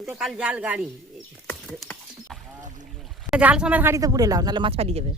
তো কাল জাল গাড়ি। জাল সময় হাঁড়িতে পুড়ে লাও নাহলে মাছ পালিয়ে যাবে।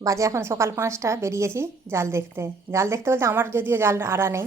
বাজে এখন সকাল পাঁচটা বেরিয়েছি জাল দেখতে। জাল দেখতে বলতে আমার যদিও জাল আড়া নেই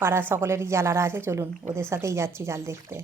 পাড়ার সকলেরই জাল আড়া আছে চলুন ওদের সাথেই যাচ্ছি জাল দেখতে।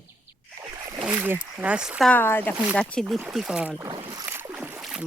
এই যে রাস্তা যখন যাচ্ছি দীপ্তি কল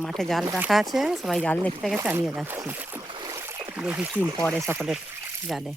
মাঠে জাল রাখা আছে সবাই জাল দেখতে গেছে আমিও যাচ্ছি। দেখি কি পরে সকলের জালে।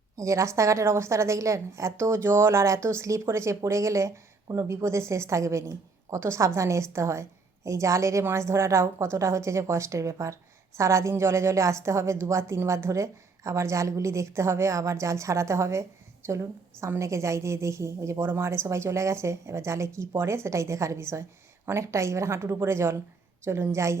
যে রাস্তাঘাটের অবস্থাটা দেখলেন, এত জল আর এত স্লিপ করেছে পড়ে গেলে কোনো বিপদের শেষ থাকবে নি। কত সাবধানে আসতে হয়। এই জাল মাছ ধরাটাও কতটা হচ্ছে যে কষ্টের ব্যাপার। সারাদিন জলে জলে আসতে হবে দুবার তিনবার ধরে, আবার জালগুলি দেখতে হবে, আবার জাল ছাড়াতে হবে। চলুন সামনেকে যাই দিয়ে দেখি। ওই যে বড় মারে সবাই চলে গেছে, এবার জালে কি পড়ে সেটাই দেখার বিষয়। অনেকটাই এবার হাঁটুর উপরে জল। চলুন যাই,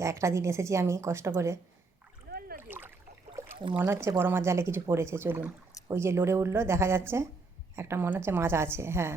একটা দিন এসেছি আমি কষ্ট করে। মনে হচ্ছে বড় মাছ জালে কিছু পড়েছে, চলুন। ওই যে লড়ে উঠল, দেখা যাচ্ছে একটা মনে হচ্ছে মাছ আছে হ্যাঁ।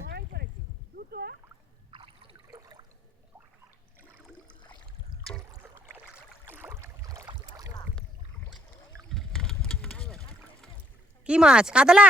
কি মাছ? কাতলা?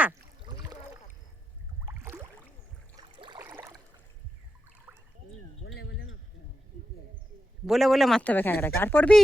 বলে বলে মারতে হবে ক্যাংরাকে আর পড়বি?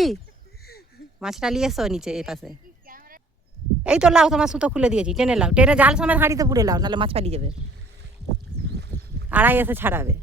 মাছটা নিয়ে এসো নিচে এই পাশে। এই তো লাও তোমার সুতো খুলে দিয়েছি টেনে লাও। টেনে জাল সময় হাঁড়িতে পুড়ে লাও নাহলে মাছ পালিয়ে যাবে। আড়াই এসে ছাড়াবে।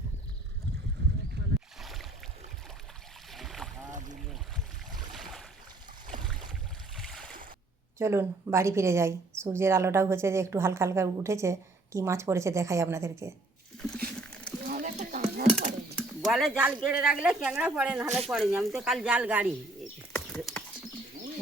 চলুন বাড়ি ফিরে যাই। সূর্যের আলোটাও হচ্ছে যে একটু হালকা হালকা উঠেছে। কি মাছ পড়েছে দেখাই আপনাদেরকে। বলে জাল কেড়ে রাখলে ক্যাংড়া পড়ে নাহলে পড়েনি আমি তো কাল জাল গাড়ি।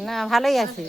না ভালোই আছে।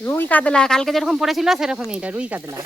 রুই কাতলা কালকে যেরকম পড়েছিল সেরকম এইটা রুই কাতলা।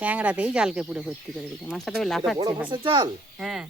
ক্যাংড়াতেই জালকে পুরো ভর্তি করে দিচ্ছে মাছটা তবে লাফাচ্ছে জাল হ্যাঁ।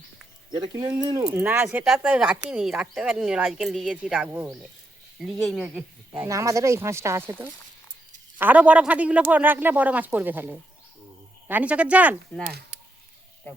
যেটা কিনে নিয়ে না সেটা তো রাখিনি রাখতে পারিনি। আজকে লিগেছি রাখব বলে। লিগেই নিয়েছি না আমাদেরও এই ফাঁসটা আছে তো। আরও বড় ফাঁদিগুলো রাখলে বড় মাছ পড়বে তাহলে। রানী চকের জাল? না তা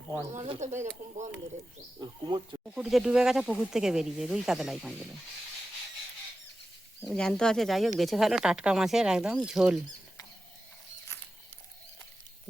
পুকুর যে ডুবে গেছে পুকুর থেকে বেরিয়েছে রুই কাতলাই মাছগুলো জ্যান্ত আছে যাই হোক বেছে ফেলো টাটকা মাছের একদম ঝোল।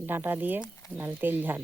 ডাঁটা দিয়ে লাল তেল ঝাল।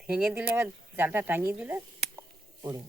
ভেঙে দিলে আবার জালটা টাঙিয়ে দিলে পড়ে।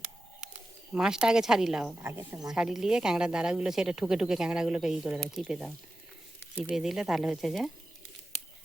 মাছটা আগে ছাড়ি লাও। আগে তো ছাড়ি দিয়ে ক্যাংড়ার দাঁড়াগুলো সেটা ঠুকে ঠুকে ক্যাংড়াগুলোকে ই করে দাও চিপে দাও। চিপে দিলে তাহলে হচ্ছে যে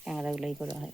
ক্যাংড়াগুলো ই করে হয়।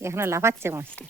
এখনও লাফাচ্ছে মাছটা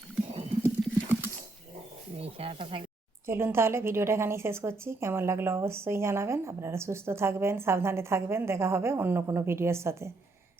চলুন তাহলে ভিডিওটা এখানেই শেষ করছি। কেমন লাগল অবশ্যই জানাবেন। আপনারা সুস্থ থাকবেন সাবধানে থাকবেন। দেখা হবে অন্য কোনো ভিডিওর সাথে।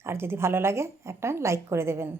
আর যদি ভালো লাগে একটা লাইক করে দেবেন।